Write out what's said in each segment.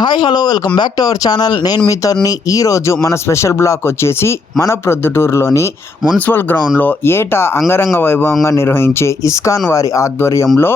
Hi hello welcome back to our channel. నేను మీ తరుణి. ఈరోజు మన స్పెషల్ బ్లాక్ వచ్చేసి మన ప్రొద్దుటూరులోని మున్సిపల్ గ్రౌండ్లో ఏటా అంగరంగ వైభవంగా నిర్వహించే ఇస్కాన్ వారి ఆధ్వర్యంలో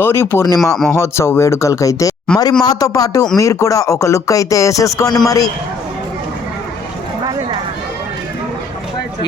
గౌరీ పూర్ణిమ మహోత్సవ్ వేడుకలకైతే మరి మాతో పాటు మీరు కూడా ఒక లుక్ అయితే వేసేసుకోండి మరి.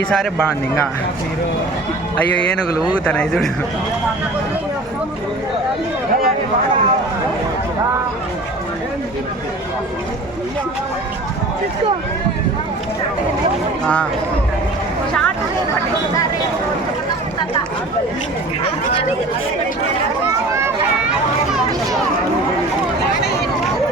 ఈసారి బాగుంది ఇంకా. అయ్యో ఏనుగులు ఊగుతాయి చూడు.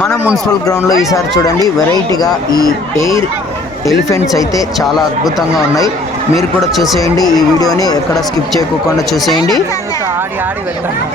మన మున్సిపల్ గ్రౌండ్లో ఈసారి చూడండి వెరైటీగా ఈ ఎయిర్ ఎలిఫెంట్స్ అయితే చాలా అద్భుతంగా ఉన్నాయి. మీరు కూడా చూసేయండి. ఈ వీడియోని ఎక్కడ స్కిప్ చేయకుండా చూసేయండి. ఆడి ఆడి వెళ్తాను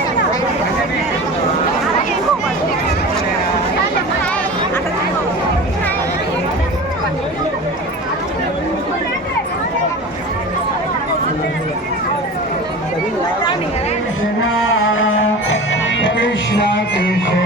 Krishna Krishna.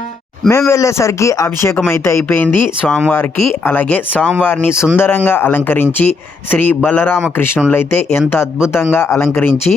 మేము వెళ్ళేసరికి అభిషేకం అయితే అయిపోయింది స్వామివారికి అలాగే స్వామివారిని సుందరంగా అలంకరించి శ్రీ బలరామకృష్ణులు అయితే ఎంత అద్భుతంగా అలంకరించి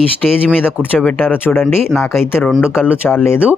ఈ స్టేజ్ మీద కూర్చోబెట్టారో చూడండి. నాకైతే రెండు కళ్ళు చాలలేదు.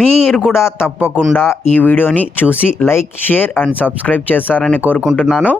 మీరు కూడా తప్పకుండా ఈ వీడియోని చూసి లైక్ షేర్ అండ్ సబ్స్క్రైబ్ చేస్తారని కోరుకుంటున్నాను.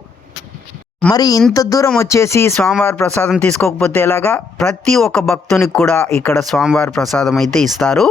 మరి ఇంత దూరం వచ్చేసి స్వామివారి ప్రసాదం తీసుకోకపోతే ఎలాగా? ప్రతి ఒక్క భక్తునికి కూడా ఇక్కడ స్వామివారి ప్రసాదం అయితే ఇస్తారు.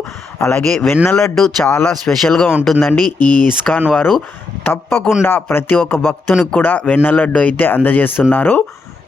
అలాగే వెన్నలడ్డు చాలా స్పెషల్గా ఉంటుందండి ఈ ఇస్కాన్ వారు. తప్పకుండా ప్రతి ఒక్క భక్తునికి కూడా వెన్నలడ్డు అయితే అందజేస్తున్నారు.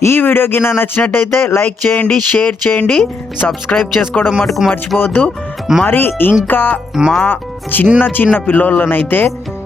ఈ వీడియో గిన నచ్చినట్టయితే లైక్ చేయండి షేర్ చేయండి సబ్స్క్రైబ్ చేసుకోవడం మటుకు మర్చిపోవద్దు. మరి ఇంకా మా చిన్న చిన్న పిల్లోళ్ళనైతే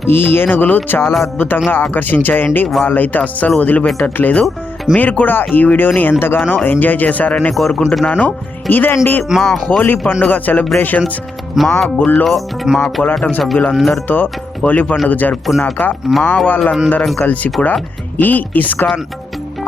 ఈ ఏనుగులు చాలా అద్భుతంగా ఆకర్షించాయండి. వాళ్ళైతే అస్సలు వదిలిపెట్టట్లేదు. మీరు కూడా ఈ వీడియోని ఎంతగానో ఎంజాయ్ చేశారని కోరుకుంటున్నాను. ఇదండి మా హోలీ పండుగ సెలబ్రేషన్స్. మా గుళ్ళో మా కోలాటం సభ్యులందరితో హోలీ పండుగ జరుపుకున్నాక మా వాళ్ళందరం కలిసి కూడా ఈ ఇస్కాన్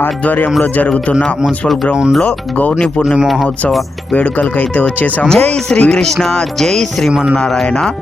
ఆధ్వర్యంలో జరుగుతున్న మున్సిపల్ గ్రౌండ్లో గౌర్ని పూర్ణిమ మహోత్సవ వేడుకలకైతే వచ్చేసాము. జై శ్రీకృష్ణ జై శ్రీమన్నారాయణ.